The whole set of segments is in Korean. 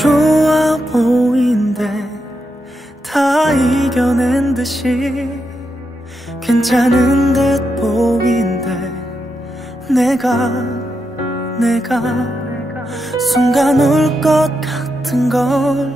힘들어 보인대 다 이겨낸 듯이 괜찮은 듯 보인대 내가 내가 순간 울 것 같은 걸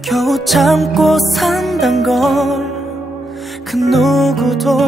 겨우 참고 산단 걸 그 누구도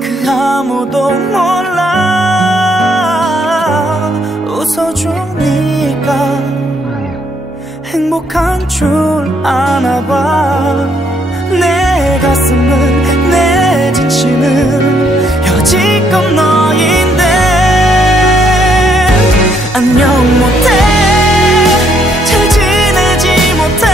그 아무도 몰라 행복한 줄 아나 봐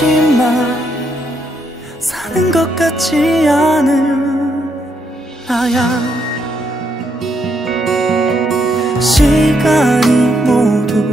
하지만 사는 것 같지 않은 나야. 시간이 모두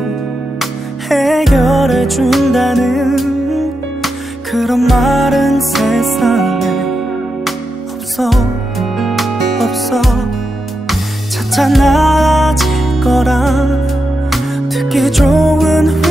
해결해 준다는 그런 말은 세상에 없어 없어. 차차 나아질 거라. 듣기 좋은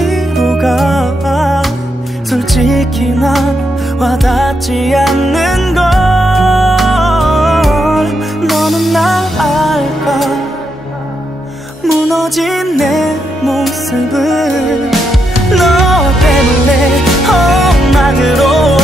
난 와닿지 않는 걸. 너는 나 알까? 무너진 내 모습을 너 때문에 엉망으로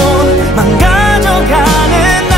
망가져가는 날.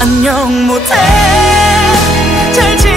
안녕 못해. 잘 지내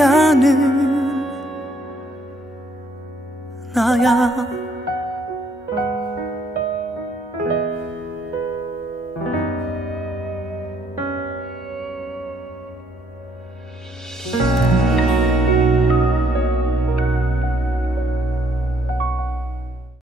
않은 나야